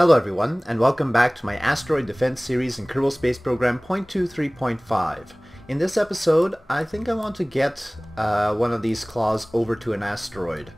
Hello everyone, and welcome back to my Asteroid Defense series in Kerbal Space Program 0.23.5. In this episode, I think I want to get uh, one of these claws over to an asteroid.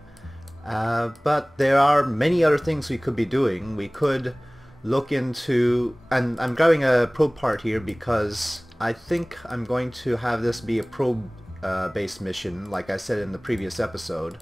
Uh, but there are many other things we could be doing. We could look into... and I'm grabbing a probe part here because I think I'm going to have this be a probe-based uh, mission, like I said in the previous episode.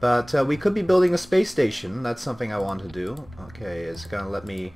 But uh, we could be building a space station. That's something I want to do. Okay, it's going to let me...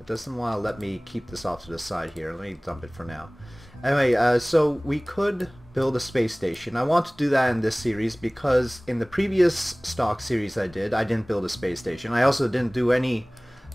It doesn't want to let me keep this off to the side here. Let me dump it for now. Anyway, uh, so we could build a space station. I want to do that in this series because in the previous stock series I did, I didn't build a space station. I also didn't do any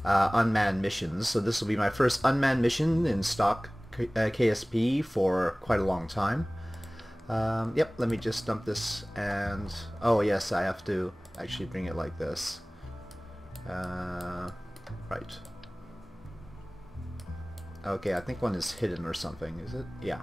uh, unmanned missions, so this will be my first unmanned mission in stock K uh, KSP for quite a long time. Um, yep, let me just dump this and... Oh yes, I have to actually bring it like this. Uh, right. Okay, I think one is hidden or something, is it? Yeah.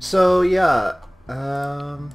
So yeah, um,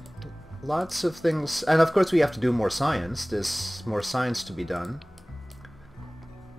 lots of things, and of course we have to do more science. There's more science to be done.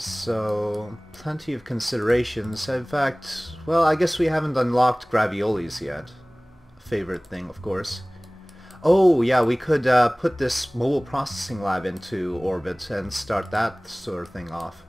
So, plenty of considerations. In fact, well, I guess we haven't unlocked graviolis yet. Favorite thing, of course. Oh, yeah, we could uh, put this mobile processing lab into orbit and start that sort of thing off.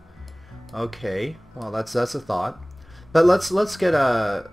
Okay, well, that's that's a thought. But let's let's get a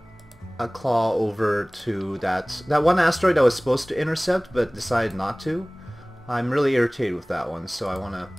a claw over to that that one asteroid I was supposed to intercept, but decided not to. I'm really irritated with that one, so I wanna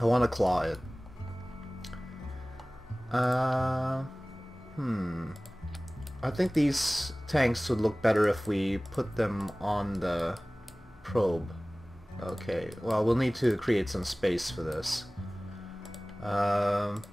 I wanna claw it. Uh, hmm. I think these tanks would look better if we put them on the probe. Okay, well we'll need to create some space for this. Um,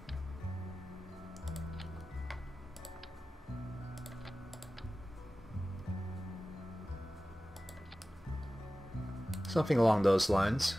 something along those lines.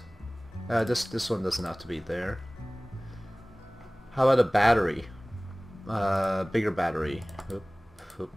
Uh, this this one doesn't have to be there. How about a battery? Uh, bigger battery. Oop, oop.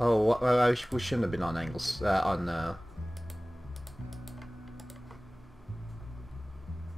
Oh, we shouldn't have been on angles. Uh, on. Uh,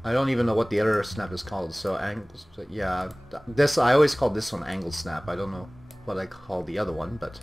I don't even know what the other snap is called. So angles. Yeah, this I always call this one angle snap. I don't know what I call the other one, but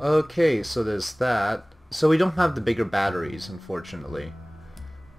okay. So there's that. So we don't have the bigger batteries, unfortunately.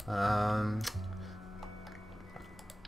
Um,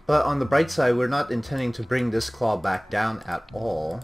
but on the bright side, we're not intending to bring this claw back down at all,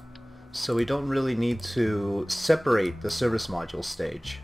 so we don't really need to separate the service module stage.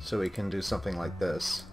So we can do something like this.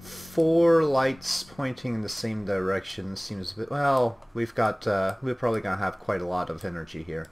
Four lights pointing in the same direction seems a bit... Well, we've got... Uh, we're probably going to have quite a lot of energy here.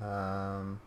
Um,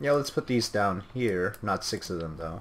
Yeah, let's put these down here. Not six of them, though.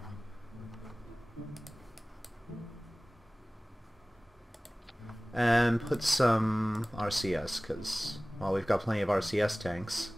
And put some RCS, because, well, we've got plenty of RCS tanks.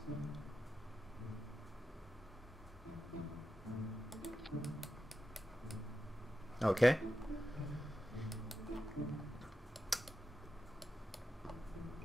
Okay.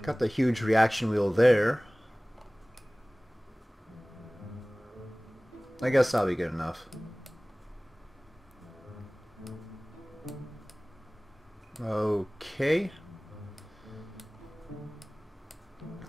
Got the huge reaction wheel there. I guess that'll be good enough. Okay.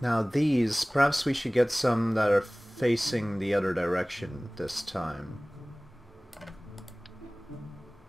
Now these, perhaps we should get some that are facing the other direction this time.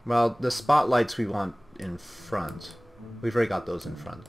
Well, the spotlights we want in front. We've already got those in front.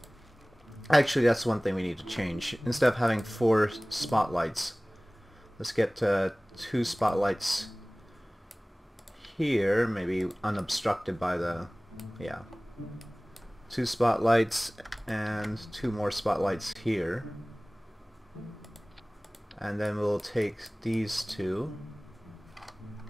Actually, that's one thing we need to change. Instead of having four spotlights, let's get uh, two spotlights here, maybe unobstructed by the, yeah. Two spotlights and two more spotlights here. And then we'll take these two,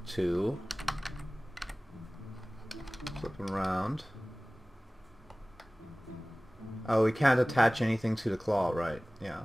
two, flip them around. Oh, we can't attach anything to the claw, right, yeah.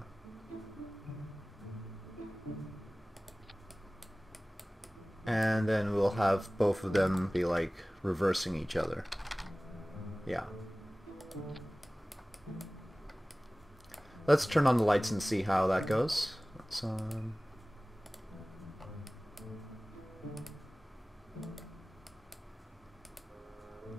And then we'll have both of them be like reversing each other. Yeah. Let's turn on the lights and see how that goes. It's on. Um,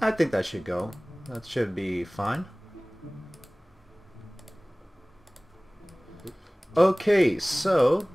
I think that should go. That should be fine. Okay, so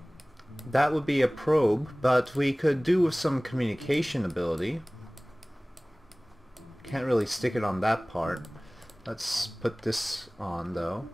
that would be a probe, but we could do with some communication ability. Can't really stick it on that part. Let's put this on though.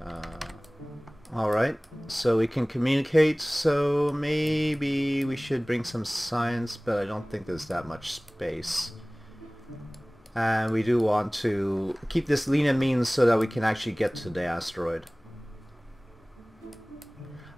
Uh, Alright, so we can communicate, so maybe we should bring some science, but I don't think there's that much space. And we do want to keep this lean and mean so that we can actually get to the asteroid.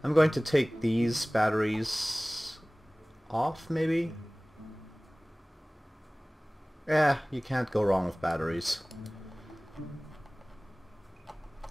I'm going to take these batteries off, maybe? Yeah, you can't go wrong with batteries.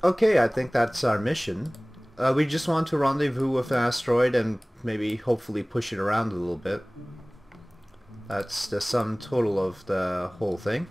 Okay, I think that's our mission. Uh, we just want to rendezvous with an asteroid and maybe hopefully push it around a little bit. That's the sum total of the whole thing.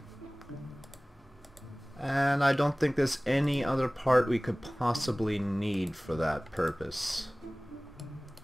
And I don't think there's any other part we could possibly need for that purpose.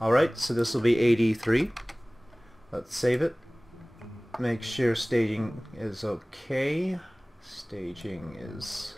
Alright, so this will be 83. Let's save it. Make sure staging is okay. Staging is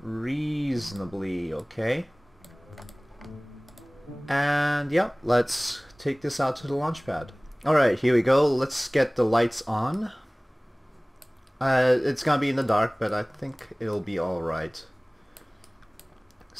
reasonably okay. And yeah, let's take this out to the launch pad. Alright, here we go. Let's get the lights on. Uh, it's gonna be in the dark, but I think it'll be alright.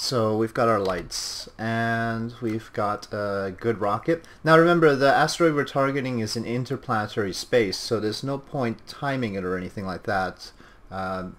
So we've got our lights, and we've got a good rocket. Now remember, the asteroid we're targeting is in interplanetary space, so there's no point timing it or anything like that. Uh,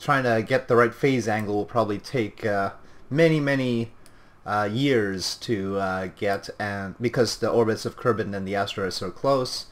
trying to get the right phase angle will probably take uh, many, many uh, years to uh, get and because the orbits of Kerbin and the asteroid are so close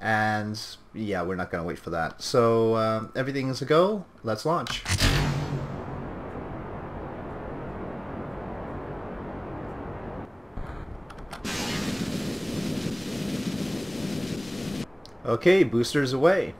and yeah we're not gonna wait for that so uh, everything is a go let's launch okay boosters away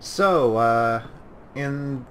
so uh, in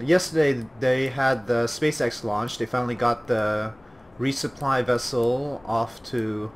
yesterday they had the SpaceX launch. They finally got the resupply vessel off to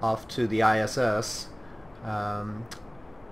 off to the ISS, um,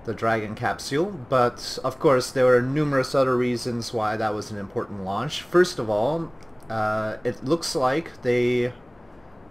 the Dragon capsule. But of course, there were numerous other reasons why that was an important launch. First of all, uh, it looks like they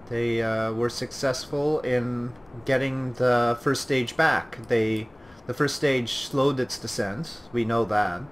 they uh, were successful in getting the first stage back. They the first stage slowed its descent. We know that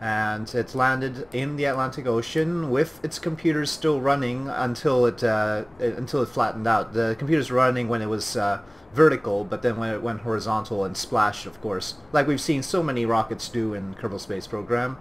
and it landed in the Atlantic Ocean with its computers still running until it, uh, it until it flattened out. The computers were running when it was uh, vertical, but then when it went horizontal and splashed, of course, like we've seen so many rockets do in Kerbal Space Program,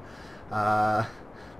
uh,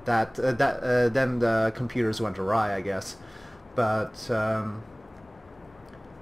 that uh, that uh, then the computers went awry, I guess. But um,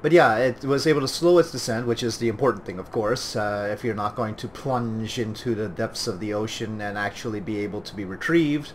but yeah, it was able to slow its descent, which is the important thing, of course. Uh, if you're not going to plunge into the depths of the ocean and actually be able to be retrieved,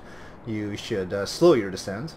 you should uh, slow your descent.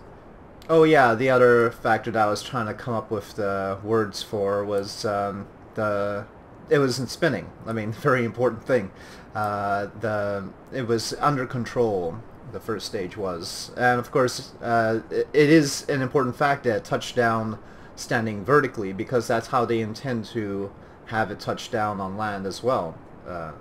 Oh yeah, the other factor that I was trying to come up with the words for was um, the it wasn't spinning. I mean, very important thing. Uh, the it was under control. The first stage was, and of course, uh, it, is an important fact that touchdown standing vertically because that's how they intend to have it touch down on land as well. Uh,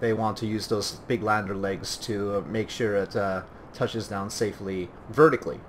they want to use those big lander legs to make sure it uh, touches down safely vertically.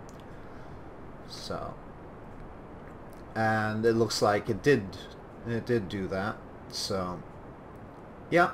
So, and it looks like it did, it did do that. So, yeah,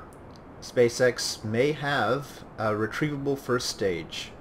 SpaceX may have a retrievable first stage.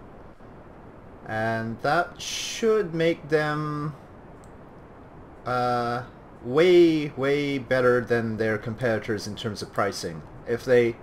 And that should make them uh, way way better than their competitors in terms of pricing. If they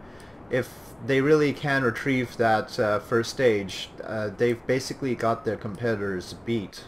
if they really can retrieve that uh, first stage, uh, they've basically got their competitors beat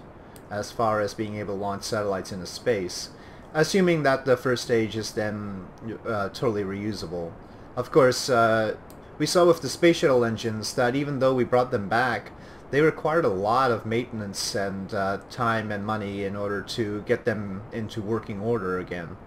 as far as being able to launch satellites into space, assuming that the first stage is then uh, totally reusable. Of course, uh, we saw with the space shuttle engines that even though we brought them back, they required a lot of maintenance and uh, time and money in order to get them into working order again.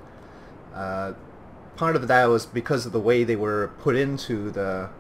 Uh, part of that was because of the way they were put into the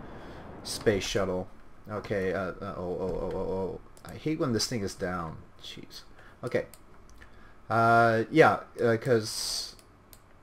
space shuttle. Okay, uh, uh, oh, oh, oh, oh, oh. I hate when this thing is down. Jeez. Okay. Uh, yeah, because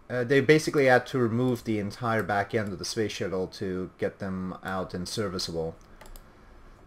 uh, they basically had to remove the entire back end of the space shuttle to get them out and serviceable.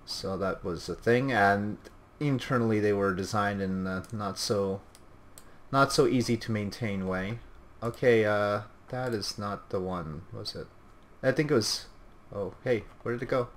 So that was a thing, and internally they were designed in a not so not so easy to maintain way. Okay, uh, that is not the one, was it? I think it was... Oh, hey, where did it go?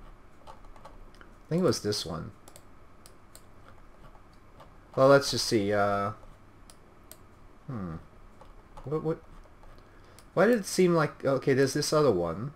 I think it was this one. Well, let's just see. Uh, hmm. What? What? Why did it seem like... Okay, there's this other one.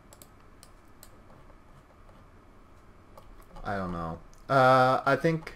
I don't know. Uh, I think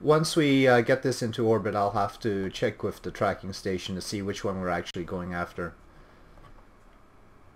once we uh, get this into orbit, I'll have to check with the tracking station to see which one we're actually going after.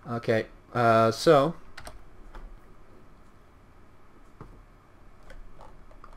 Okay, uh, so...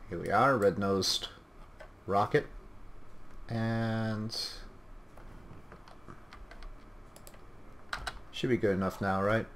Here we are, red-nosed rocket. And... Should be good enough now, right?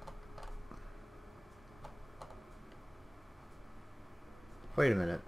Wait a minute.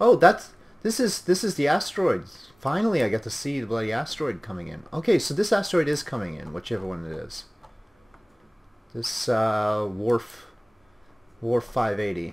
Oh, that's this is this is the asteroids. Finally, I get to see the bloody asteroid coming in. Okay, so this asteroid is coming in, whichever one it is. This uh, Wharf Wharf 580,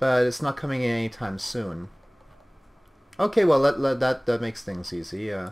but it's not coming in anytime soon. Okay, well let, let, that that makes things easy. Uh,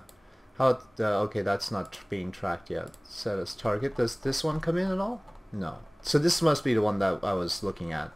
how uh, okay, that's not being tracked yet. Set as target. Does this one come in at all? No. So this must be the one that I was looking at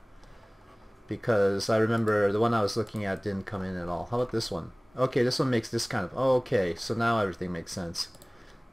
because I remember the one I was looking at didn't come in at all. How about this one? Okay, this one makes this kind of... Oh, okay, so now everything makes sense.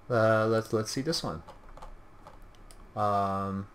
Uh, let's let's see this one. Um,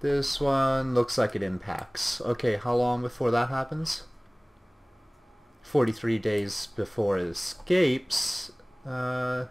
this one looks like it impacts. Okay, how long before that happens? 43 days before it escapes. Uh,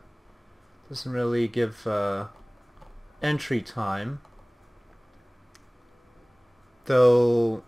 doesn't really give uh, entry time. Though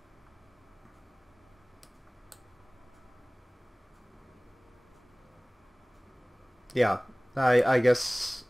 yeah, I I guess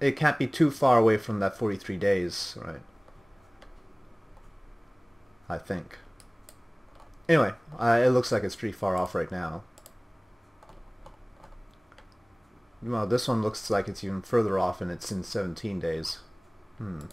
it can't be too far away from that 43 days, right? I think. Anyway, uh, it looks like it's pretty far off right now. Well, this one looks like it's even further off and it's in 17 days. Hmm.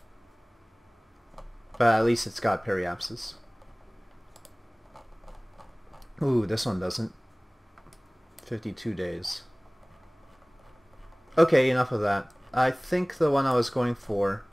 But at least it's got periapsis. Ooh, this one doesn't. 52 days. Okay, enough of that. I think the one I was going for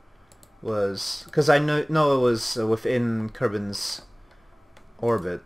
was... Because I know, know it was within Kerbin's orbit.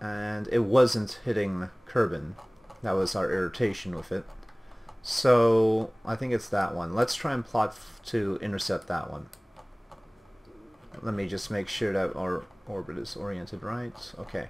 And it wasn't hitting Kerbin. That was our irritation with it. So, I think it's that one. Let's try and plot to intercept that one. Let me just make sure that our orbit is oriented right. Okay.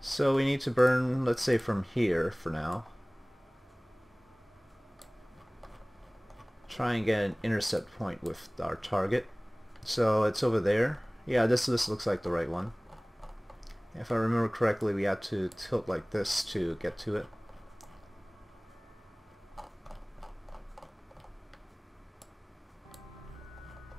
So we need to burn, let's say from here for now. Try and get an intercept point with our target. So it's over there. Yeah, this, this looks like the right one. If I remember correctly, we had to tilt like this to get to it.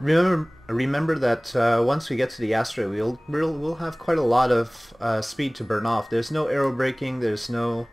Remember, remember that uh, once we get to the asteroid, we'll we'll, we'll have quite a lot of uh, speed to burn off. There's no aerobraking. There's no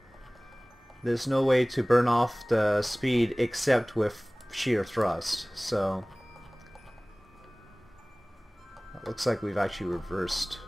there's no way to burn off the speed except with sheer thrust. So it looks like we've actually reversed.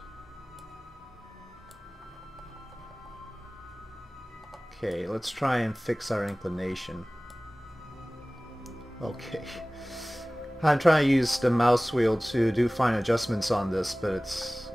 Okay, let's try and fix our inclination. Okay. I'm trying to use the mouse wheel to do fine adjustments on this, but it's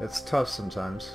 it's tough sometimes.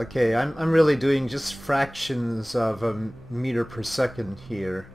Okay, I'm, I'm really doing just fractions of a meter per second here.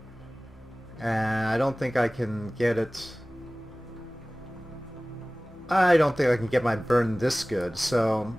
And I don't think I can get it I don't think I can get my burn this good, so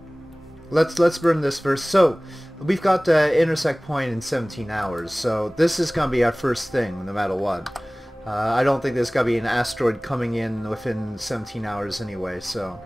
let's let's burn this first. So, we've got the intersect point in 17 hours, so this is going to be our first thing, no matter what. Uh, I don't think there's going to be an asteroid coming in within 17 hours anyway, so...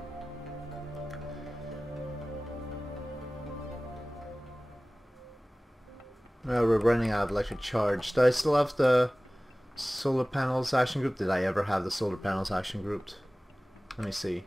Well, we're running out of electric charge. Do I still have the solar panels action group? Did I ever have the solar panels action grouped? Let me see.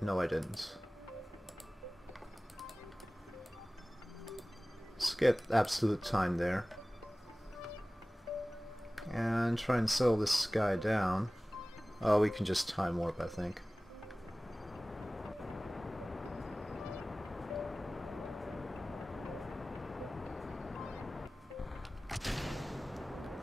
No, I didn't. Let's absolute time there. And try and settle this guy down. Oh, we can just time warp, I think.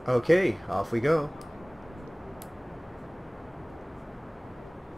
Okay, off we go.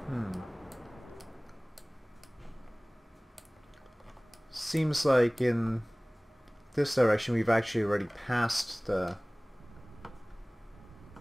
Hmm. Seems like in this direction we've actually already passed the...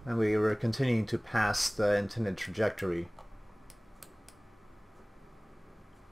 And we were continuing to pass the intended trajectory.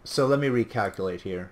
So let me recalculate here.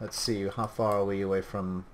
Let's see, how far are we away from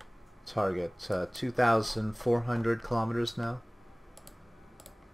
target. Uh, 2,400 kilometers now.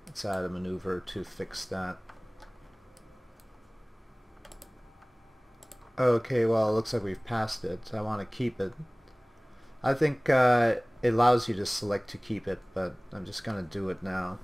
Let's add a maneuver to fix that. Okay, well, it looks like we've passed it. I want to keep it. I think uh, it allows you to select to keep it, but I'm just going to do it now.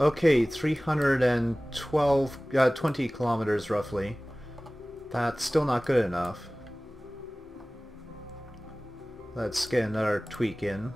Okay, 312, uh, 20 kilometers roughly. That's still not good enough. Let's get another tweak in.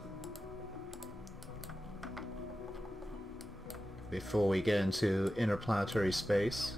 Before we get into interplanetary space.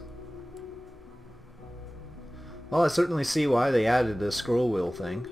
Well, I certainly see why they added the scroll wheel thing.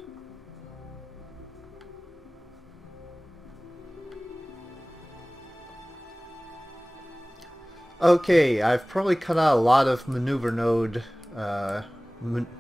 Okay, I've probably cut out a lot of maneuver node uh,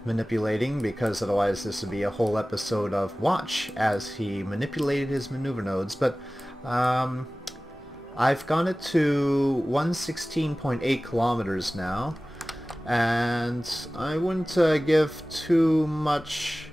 manipulating because otherwise this would be a whole episode of watch as he manipulated his maneuver nodes. But um, I've gone it to 116.8 kilometers now and I wouldn't uh, give too much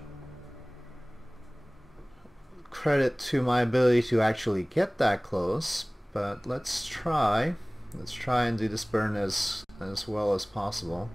credit to my ability to actually get that close but let's try. Let's try and do this burn as as well as possible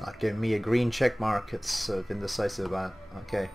not giving me a green check mark. It's uh, indecisive about Okay.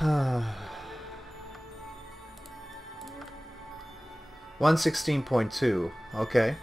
One sixteen point two. Okay.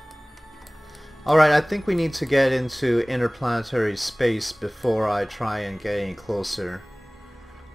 Alright, I think we need to get into interplanetary space before I try and get any closer.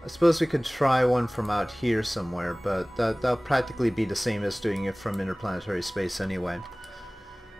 I suppose we could try one from out here somewhere, but that, that'll practically be the same as doing it from interplanetary space anyway.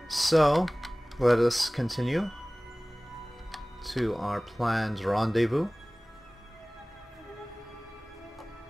So, let us continue to our planned rendezvous.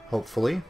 Hopefully.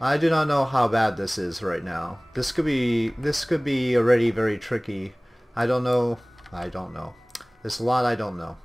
I do not know how bad this is right now. This could be this could be already very tricky. I don't know. I don't know. There's a lot I don't know.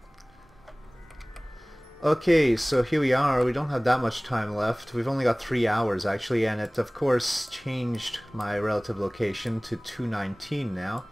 Okay, so here we are. We don't have that much time left. We've only got three hours actually, and it of course changed my relative location to 219 now.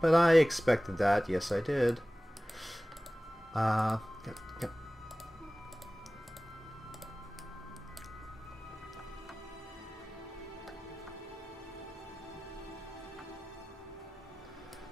But I expected that. Yes, I did. Uh, yep, yep.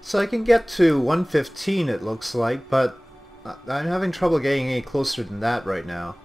So I can get to 115 it looks like, but I'm having trouble getting any closer than that right now.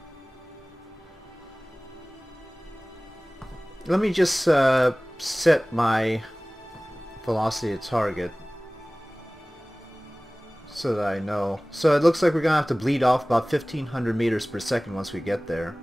Let me just uh, set my velocity to target so that I know. So it looks like we're going to have to bleed off about 1500 meters per second once we get there.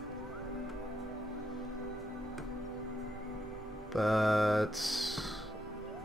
But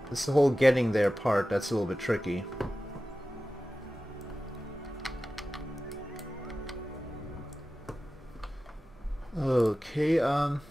the whole getting there part that's a little bit tricky. Okay, um,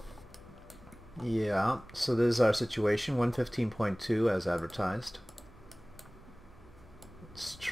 yeah, so this is our situation, 115.2 as advertised.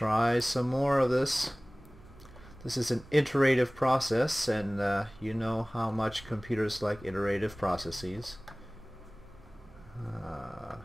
Try some more of this. This is an iterative process, and uh, you know how much computers like iterative processes. Uh,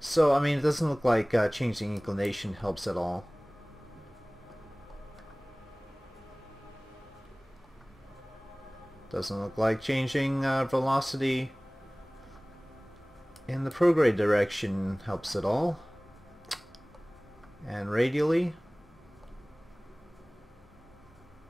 so, I mean, it doesn't look like uh, changing inclination helps at all. Doesn't look like changing uh, velocity in the prograde direction helps at all. And radially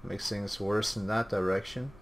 makes things worse in that direction.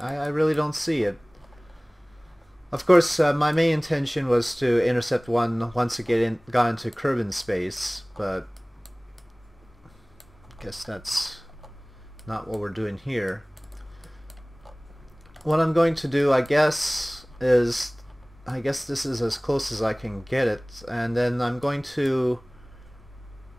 I, I really don't see it. Of course, uh, my main intention was to intercept one once it get in, got into Kerbin space, but I guess that's not what we're doing here. What I'm going to do, I guess, is I guess this is as close as I can get it, and then I'm going to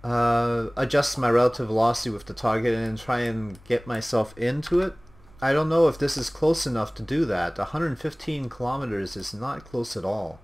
uh, adjust my relative velocity with the target and try and get myself into it I don't know if this is close enough to do that. 115 kilometers is not close at all.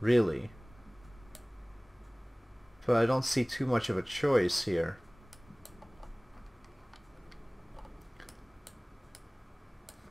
Really. But I don't see too much of a choice here.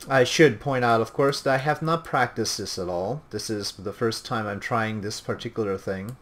I should point out, of course, that I have not practiced this at all. This is the first time I'm trying this particular thing.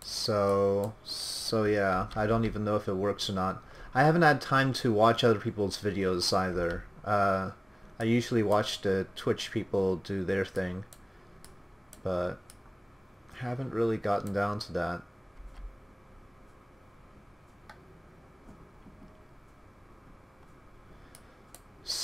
So, so yeah, I don't even know if it works or not. I haven't had time to watch other people's videos either. Uh, I usually watch the Twitch people do their thing, but haven't really gotten down to that.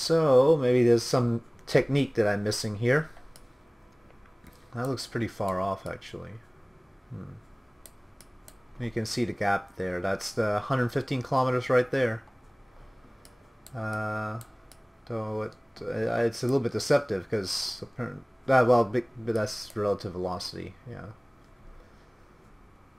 So maybe there's some technique that I'm missing here. That looks pretty far off actually. Hmm. You can see the gap there. That's the 115 kilometers right there. Uh, though it, uh, it's a little bit deceptive because uh, well, but that's relative velocity. Yeah.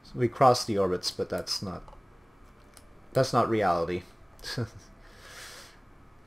So we cross the orbits, but that's not that's not reality.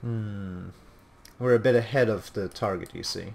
hmm. We're a bit ahead of the target, you see.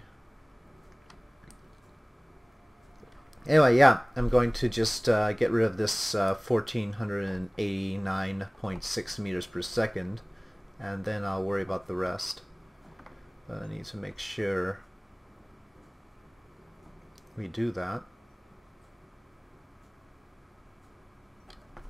Anyway, yeah, I'm going to just uh, get rid of this uh, 1489.6 meters per second, and then I'll worry about the rest. But I need to make sure we do that.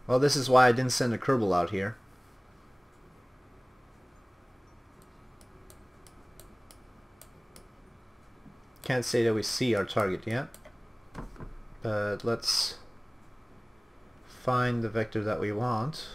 Well, this is why I didn't send a Kerbal out here. Can't say that we see our target yet. But let's find the vector that we want.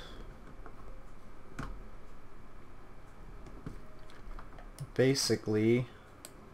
Basically,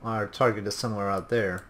our target is somewhere out there.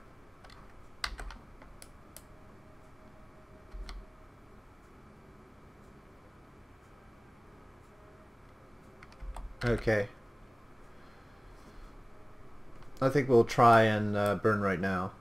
Okay. I think we'll try and uh, burn right now.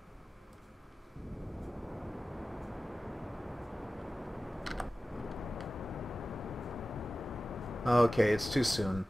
Okay, it's too soon.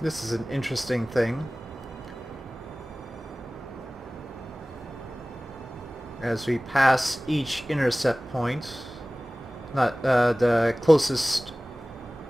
This is an interesting thing. As we pass each intercept point, not uh, the closest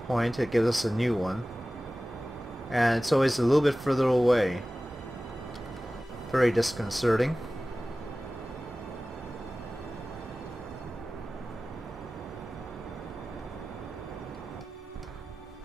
point, it gives us a new one. And it's always a little bit further away. Very disconcerting.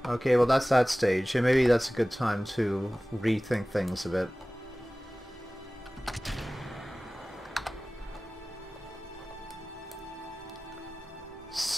Okay, well that's that stage, and maybe that's a good time to rethink things a bit.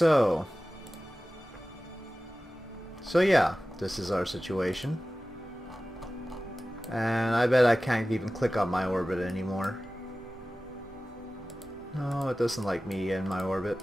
So... So yeah, this is our situation. And I bet I can't even click on my orbit anymore. No, it doesn't like me in my orbit.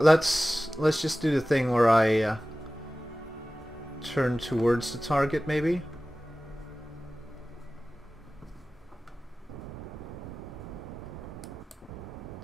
Let's let's just do the thing where I uh, turn towards the target maybe?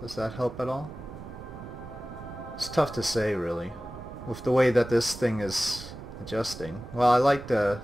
Does that help at all? Tough to say really. with the way that this thing is adjusting. Well, I like the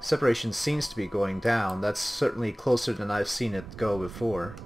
separation seems to be going down. That's certainly closer than I've seen it go before.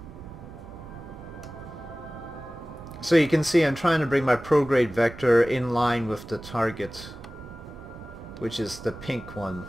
So you can see I'm trying to bring my prograde vector in line with the target, which is the pink one.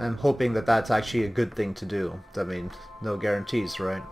I'm hoping that that's actually a good thing to do. I mean, no guarantees, right?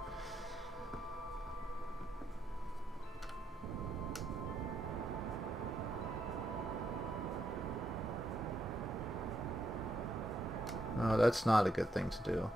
No, that's not a good thing to do.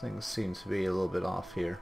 Things seem to be a little bit off here.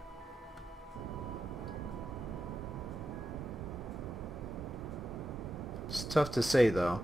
It's tough to say though.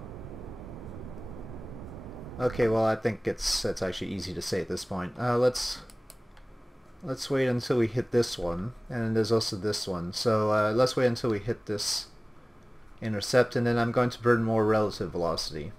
Okay, well I think it's it's actually easy to say at this point. Uh, let's let's wait until we hit this one, and there's also this one. So uh, let's wait until we hit this intercept, and then I'm going to burn more relative velocity.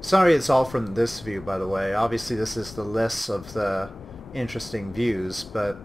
Sorry it's all from this view, by the way. Obviously this is the less of the interesting views, but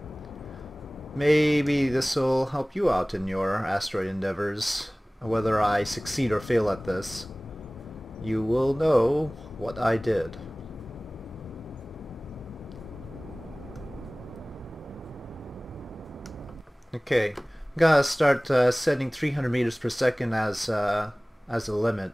maybe this will help you out in your asteroid endeavors. Whether I succeed or fail at this, you will know what I did. Okay, I'm gonna start uh, setting 300 meters per second as uh, as a limit.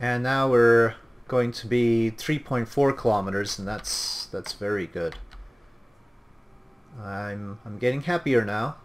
And now we're going to be 3.4 kilometers, and that's that's very good. I'm I'm getting happier now.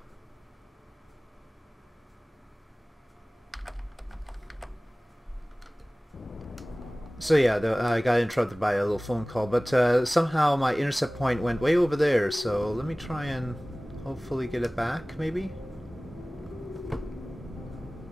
So yeah, the, I got interrupted by a little phone call, but uh, somehow my intercept point went way over there, so let me try and hopefully get it back, maybe?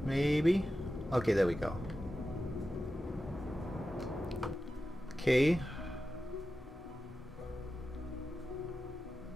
Maybe? Okay, there we go. Okay.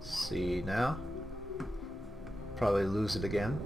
see now. Probably lose it again.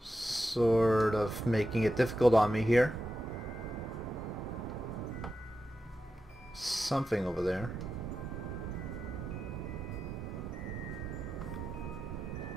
Sort of making it difficult on me here. Something over there.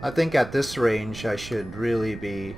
I think at this range I should really be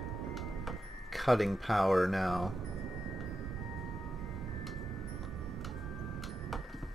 cutting power now.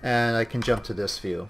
And I can jump to this view.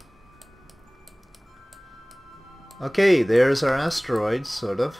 Okay, there's our asteroid, sort of.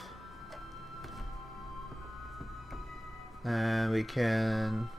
And we can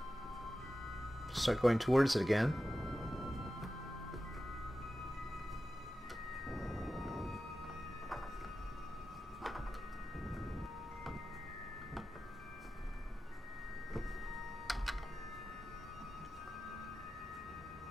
start going towards it again.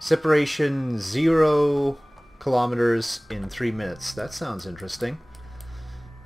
Separation zero kilometers in three minutes. That sounds interesting.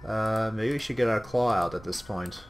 Uh, maybe we should get our claw out at this point.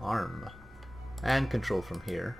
Arm. And control from here.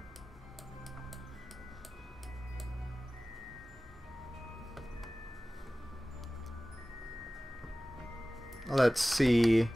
Let's see.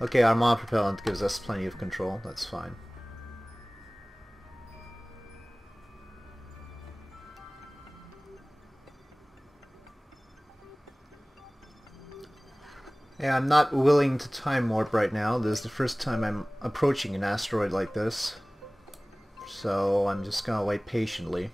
Okay, our monopropellant gives us plenty of control. That's fine. Yeah, I'm not willing to time warp right now. This is the first time I'm approaching an asteroid like this. So I'm just gonna wait patiently.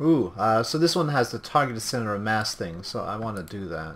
Ooh, uh, so this one has the targeted center of mass thing, so I want to do that.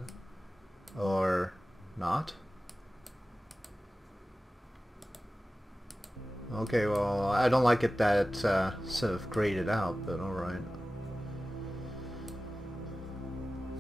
Or not? Okay, well, I don't like it that uh, sort of graded out, but alright.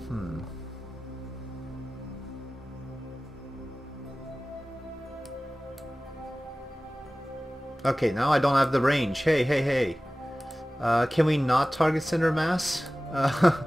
Hmm. Okay, now I don't have the range. Hey, hey, hey. Uh, can we not target center mass?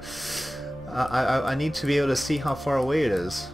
Uh, I, I, I need to be able to see how far away it is.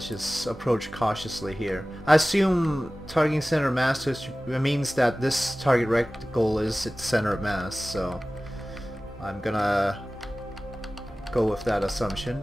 Let's just approach cautiously here. I assume targeting center of mass means that this target reticle is its center of mass, so I'm gonna go with that assumption.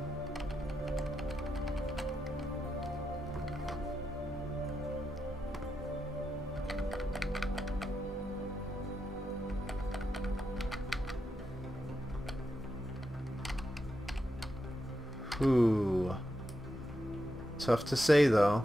Tough to say though.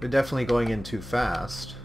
We're definitely going in too fast.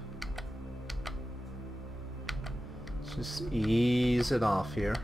Let's just ease it off here.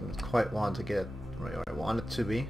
Doesn't quite want to get right where I want it to be.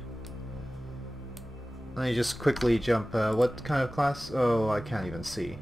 Let me just quickly jump. Uh, what kind of class? Oh, I can't even see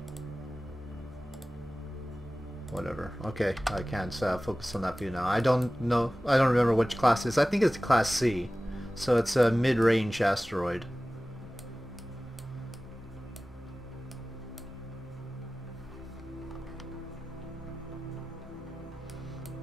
whatever. Okay, I can't uh, focus on that view now. I don't know, I don't remember which class it is. I think it's class C. So it's a mid-range asteroid.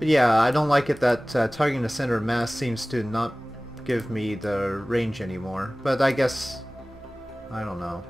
But yeah, I don't like it that uh, targeting the center of mass seems to not give me the range anymore. But I guess, I don't know.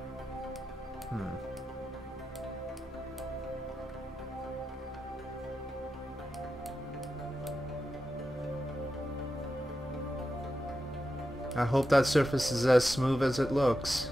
Hmm. I hope that surface is as smooth as it looks.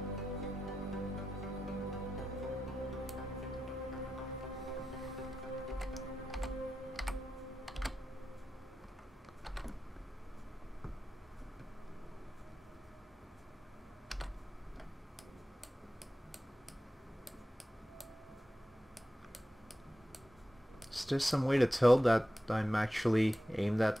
There some way to tell that I'm actually aimed at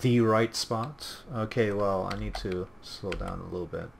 the right spot. Okay, well, I need to slow down a little bit.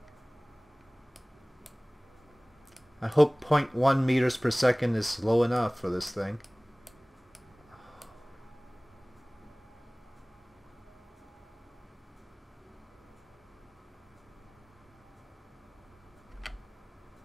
I hope 0.1 meters per second is slow enough for this thing.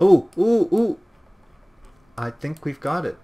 Ooh, ooh, ooh! I think we've got it.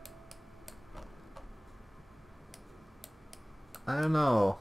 I don't know.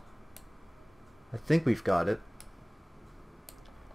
I think we've got it.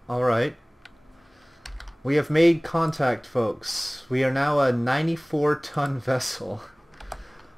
Alright. We have made contact, folks. We are now a 94-ton vessel.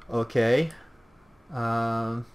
okay. Um,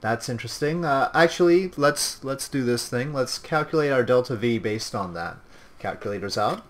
that's interesting. Uh, actually, let's let's do this thing. Let's calculate our delta V based on that. Calculators out.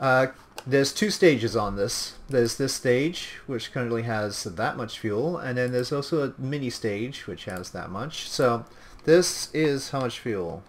Uh, there's two stages on this. There's this stage, which currently has that much fuel, and then there's also a mini stage, which has that much. So this is how much fuel.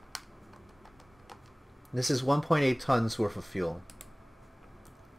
This is 1.8 tons worth of fuel.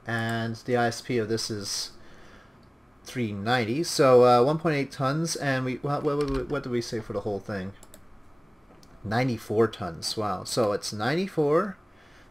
And the ISP of this is 390. So uh, 1.8 tons, and we what, what, what did we say for the whole thing? 94 tons. Wow. So it's 94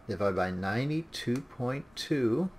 divided by 92.2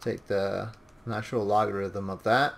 take the natural logarithm of that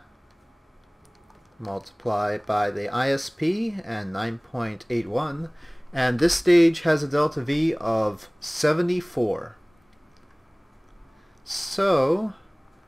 multiply by the ISP and 9.81 and this stage has a delta V of 74 so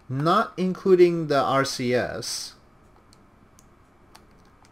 not including the RCS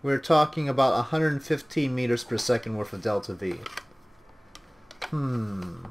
we're talking about 115 meters per second worth of delta V Hmm.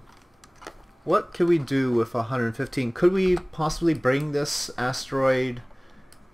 What could we do with 115? Could we possibly bring this asteroid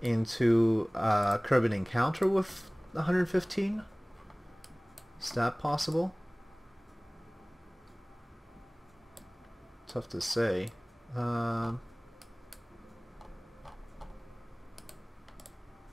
into a Kerbin encounter with 115? Is that possible? Tough to say. Um,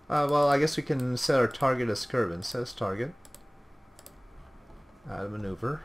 uh, well, I guess we can set our target as Kerbin. Says target. Add maneuver.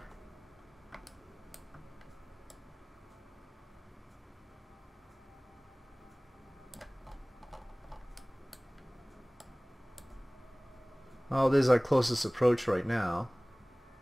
Oh, this is our closest approach right now.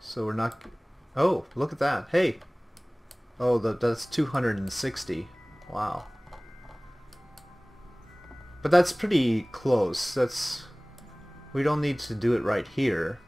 So we're not... Oh, look at that. Hey! Oh, the, that's 260. Wow. But that's pretty close. That's... We don't need to do it right here.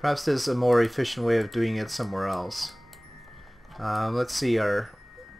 Perhaps there's a more efficient way of doing it somewhere else. Um, let's see, our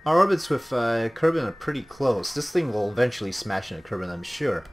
our orbits with uh, Kerbin are pretty close. This thing will eventually smash into Kerbin, I'm sure.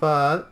But...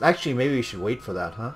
Actually, maybe we should wait for that, huh?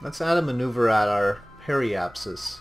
Let's add a maneuver at our periapsis.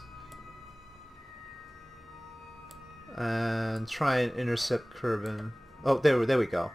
And try and intercept Kerbin. Oh, there, there we go.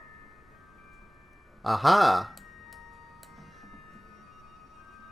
Aha!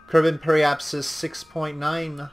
Kerbin periapsis 6.9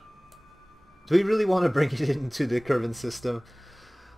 do we really want to bring it into the Kerbin system?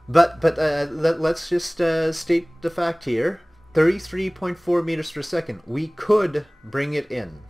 But but uh, let, us just uh, state the fact here. 33.4 meters per second. We could bring it in.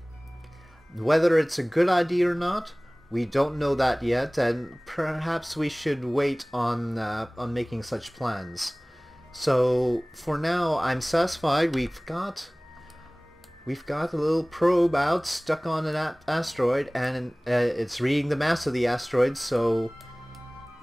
Whether it's a good idea or not, we don't know that yet, and perhaps we should wait on uh, on making such plans. So for now, I'm satisfied. We've got we've got a little probe out stuck on an asteroid and uh, it's reading the mass of the asteroid so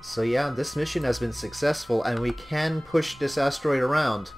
so yeah this mission has been successful and we can push this asteroid around.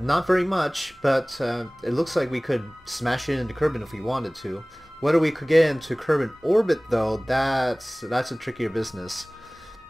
Not very much but uh, it looks like we could smash it into Kerbin if we wanted to. Whether we could get into Kerbin orbit though? That's that's a trickier business.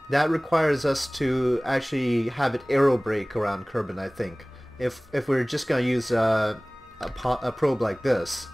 That requires us to actually have it aerobrake around Kerbin I think. If if we're just gonna use uh, a, a probe like this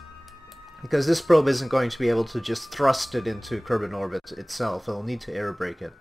because this probe isn't going to be able to just thrust it into Kerbin orbit itself. It'll need to air brake it.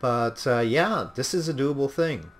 But uh, yeah, this is a doable thing.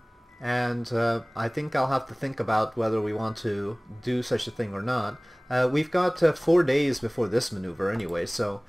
And uh, I think I'll have to think about whether we want to do such a thing or not. Uh, we've got uh, four days before this maneuver anyway, so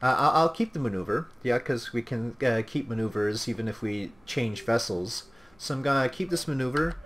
uh, I'll keep the maneuver. Yeah, because we can uh, keep maneuvers even if we change vessels. So I'm gonna keep this maneuver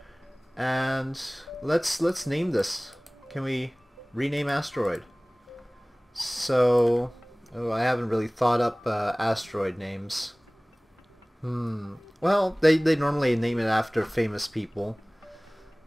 and let's let's name this. Can we rename asteroid? So, oh, I haven't really thought up uh, asteroid names. Hmm. Well, they they normally name it after famous people.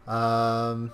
Um,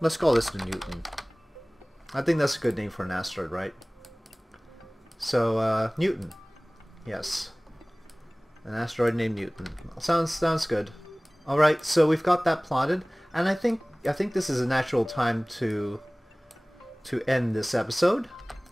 let's call this Newton. I think that's a good name for an asteroid, right? So, uh, Newton. Yes. An asteroid named Newton. Sounds sounds good. Alright, so we've got that plotted, and I think I think this is a natural time to to end this episode.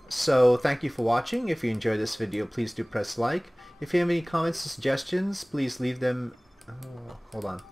So thank you for watching. If you enjoyed this video, please do press like. If you have any comments or suggestions, please leave them... Oh, hold on.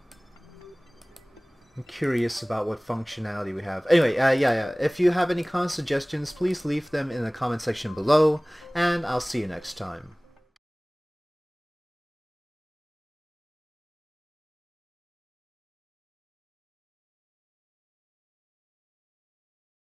I'm curious about what functionality we have. Anyway, uh, yeah, yeah. If you have any comment suggestions, please leave them in the comment section below, and I'll see you next time.